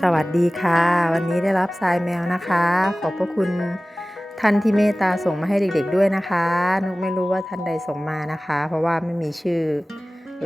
สวัสดีค่ะ วันนี้ได้รับทรายแมวนะคะ ขอบพระคุณท่านที่เมตตาส่งมาให้เด็ก ๆ ด้วยนะคะนุกไม่รู้ว่าท่านใดส่งมานะคะ เพราะว่าไม่มีชื่อ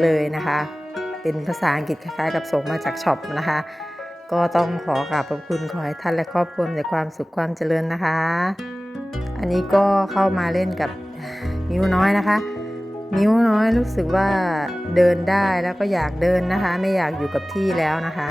เลยนะคะ เป็นภาษาอังกฤษคล้ายๆกับส่งมาจากช็อปนะคะ ก็ต้องขอกราบขอบคุณขอให้ท่านและครอบครัวมีแต่ความสุขความเจริญนะคะ อันนี้ก็เข้ามาเล่นกับมิ้วน้อยนะคะ นิ้วน้อยรู้สึกว่าเดินได้แล้วก็อยากเดินนะคะ ไม่อยากอยู่กับที่แล้วนะคะ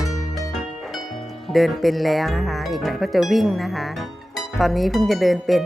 เดินเป็นแล้วนะคะ อีกหน่อยก็จะวิ่งนะคะ ตอนนี้เพิ่งจะเดินเป็น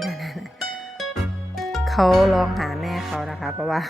เขาร้องหาแม่เขานะคะ เพราะว่า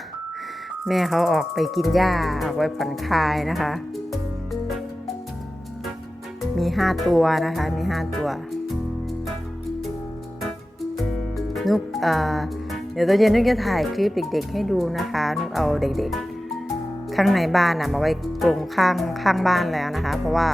แม่เขาออกไปกินหญ้าออกไปผ่อนคลายนะคะ มีห้าตัวนะคะมีห้าตัวนุกเดี๋ยวตอนเย็นนุกจะถ่ายคลิปเด็ก ๆ ให้ดูนะคะนุกเอาเด็ก ๆ ข้างในบ้านนะมาไว้ตรงข้างข้างบ้านแล้วนะคะ เพราะว่า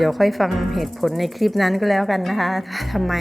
ดี๋ยวค่อยฟังเหตุผลในคลิปนั้นก็แล้วกันนะคะทำไม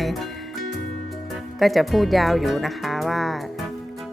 ก็จะพูดยาวอยู่นะคะว่า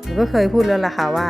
หนูก็เคยพูดแล้วล่ะค่ะว่า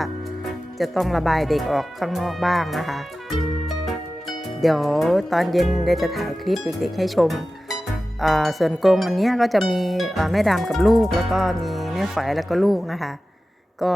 จะต้องระบายเด็กออกข้างนอกบ้างนะคะ เดี๋ยวตอนเย็นเดี๋ยวจะถ่ายคลิปเด็กๆให้ชมส่วนกรงอันนี้ก็จะมีแม่ดำกับลูก แล้วก็มีแม่ฝอยแล้วก็ลูกนะคะ ก็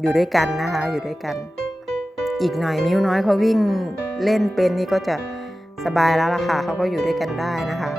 อยู่ด้วยกันนะคะอยู่ด้วยกัน อีกหน่อยมิ้วน้อยเขาวิ่งเล่นเป็นนี่ก็จะ สบายแล้วล่ะค่ะเขาก็อยู่ด้วยกันได้นะคะ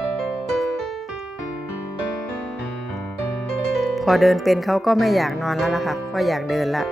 พอเดินเป็นเขาก็ไม่อยากนอนแล้วล่ะค่ะ ก็อยากเดินละ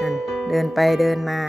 นั่นเดินไปเดินมา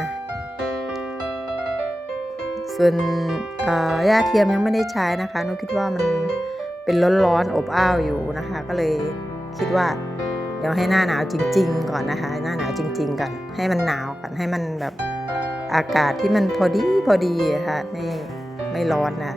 ส่วนย่าเทียมยังไม่ได้ใช้นะคะนุกคิดว่ามันเป็นร้อนๆอบอ้าวอยู่นะคะ ก็เลยคิดว่า เดี๋ยวให้หน้าหนาวจริง ๆ ก่อนนะคะ หน้าหนาวจริง ๆ ก่อน ให้มันหนาวก่อนให้มันแบบอากาศที่มันพอดีพอดีะค่ะไม่ไม่ร้อนนะ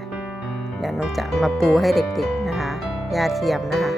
เดี๋ยวนุกจะมาปูให้เด็กๆนะคะยาเทียมนะคะ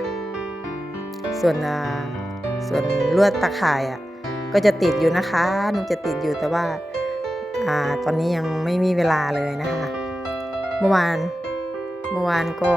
ส่วนส่วนลวดตะข่ายอะก็จะติดอยู่นะคะนุกจะติดอยู่แต่ว่าอ่าตอนนี้ยังไม่มีเวลาเลยนะคะ เมื่อวานเมื่อวานก็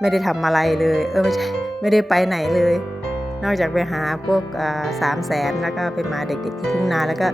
ไม่ได้ทำอะไรเลย เออไม่ใช่ไม่ได้ไปไหนเลย นอกจากไปหาพวกสามแสนแล้วก็ไปมาเด็กๆที่ทุ่งนาแล้วก็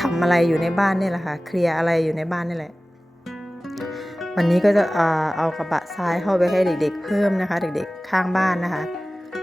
ทำอะไรอยู่ในบ้านนี่แหละค่ะ เคลียร์อะไรอยู่ในบ้านนี่แหละ วันนี้ก็จะเอ่อเอากระบะทรายเข้าไปให้เด็ก ๆ เพิ่มนะคะ เด็กๆข้างบ้านนะคะ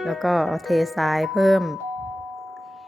แล้วก็เอาเททรายเพิ่ม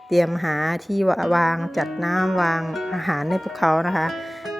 เตรียมหาที่วางจัดน้ำวางอาหารให้พวกเขานะคะ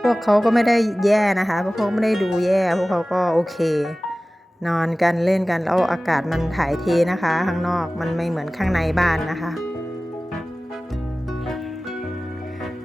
พวกเขาก็ไม่ได้แย่นะคะ พวกเขาไม่ได้ดูแย่ พวกเขาก็โอเค นอนกันเล่นกันแล้วอากาศมันถ่ายเทนะคะ ข้างนอกมันไม่เหมือนข้างในบ้านนะคะ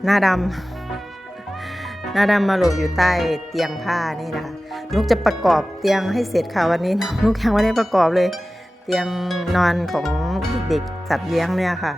หน้าดำหน้าดำมาหลบอยู่ใต้เตียงผ้านี่นะคะนุกจะประกอบเตียงให้เสร็จค่ะวันนี้นุกยังไม่ได้ประกอบเลย เตียงนอนของเด็กสัตว์เลี้ยงเนี่ยค่ะ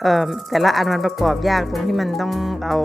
เอ่อแต่ละอันมันประกอบยากตรงที่มันต้องเอา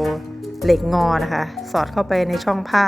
เหล็กงอนะคะ สอดเข้าไปในช่องผ้า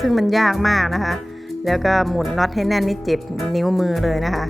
ซึ่งมันยากมากนะคะ แล้วก็หมุนน็อตให้แน่นนี่เจ็บนิ้วมือเลยนะคะ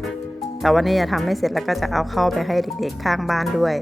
แต่วันนี้จะทำให้เสร็จแล้วก็จะเอาเข้าไปให้เด็กๆข้างบ้านด้วย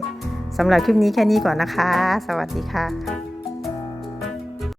สำหรับคลิปนี้แค่นี้ก่อนนะคะ สวัสดีค่ะ